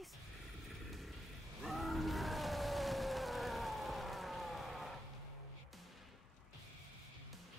parties?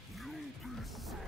You'll be sorry.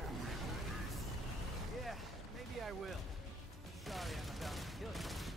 Yeah, maybe I will. Sorry I'm about to kill you.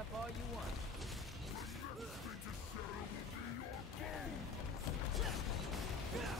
Up all you want. Next to settle will be your bones!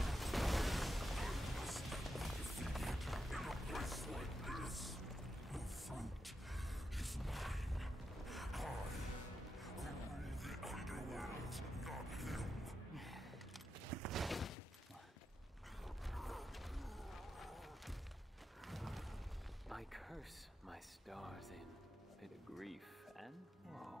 curse my stars in, a bit of grief and woe.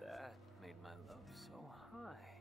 That made my love so high.